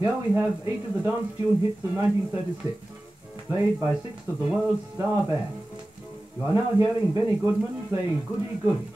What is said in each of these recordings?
Here we have eight of the dance tune hits of 1936, played by six of the world's star bands. You are now hearing Benny Goodman playing Goody Goody.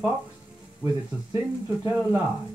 Fox with It's a Sin to Tell a Lie.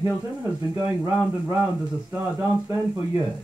Hylton has been going round and round as a star dance band for years.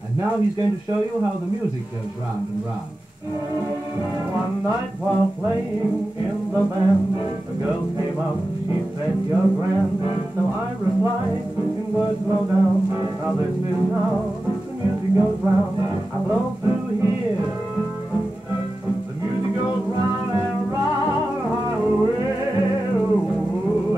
And now he's going to show you how the music goes round and round. One night while playing in the band, the girl came up, she said, you're grand. So I replied in words low down, now this is how the music goes round. I blow through here,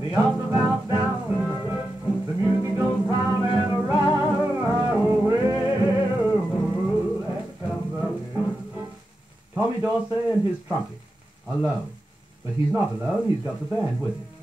the other valve down, the music goes round and around, up here. Tommy Dorsey and his trumpet, alone. But he's not alone, he's got the band with him.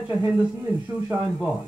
Fletcher Henderson in Shoeshine Boy.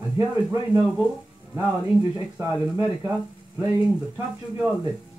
And here is Ray Noble, now an English exile in America, playing The Touch of Your Lips.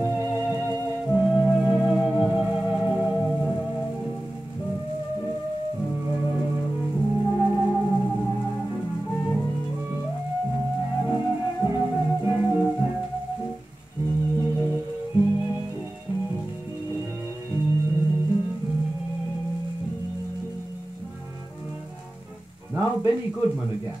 Benny Goodman again,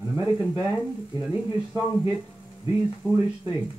an American band in an English song hit, These Foolish Things.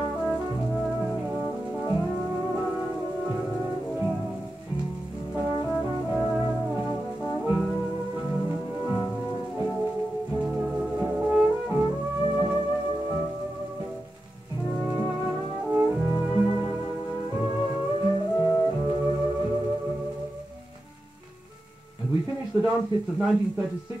The dance hits of 1936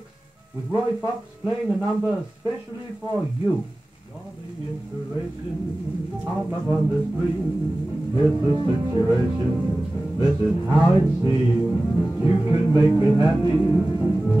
with Roy Fox playing a number especially for you. You're the inspiration of my wondrous dream. Here's the situation, this is how it seems. You can make me happy,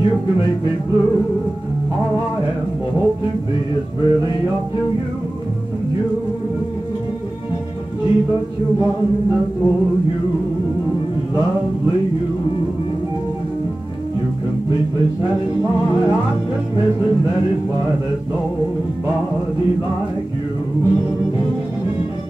you can make me blue. All I am or hope to be is really up to you, you. Gee, but you're wonderful, you, lovely you. Completely satisfy, I'm confessing that is why there's nobody like you.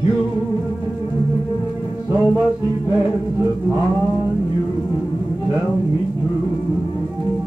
You, so much depends upon you, tell me true.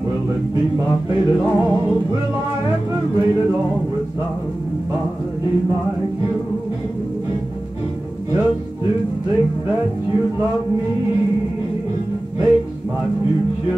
Will it be my fate at all? Will I ever rate it all with somebody like you? Just to think that you love me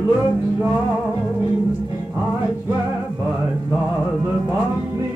look strong. I swear by stars above me,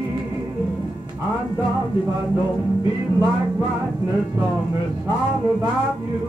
I'm damned if I don't feel like writing a song, a song about you.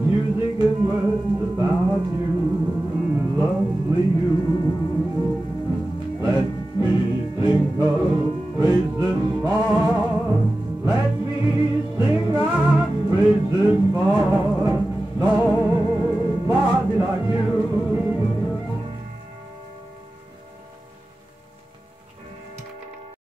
Music and words about you, lovely you. Let